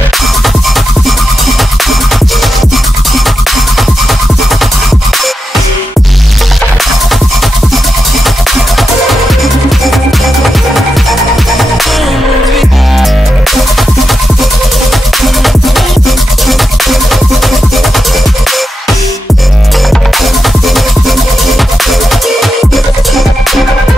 Okay.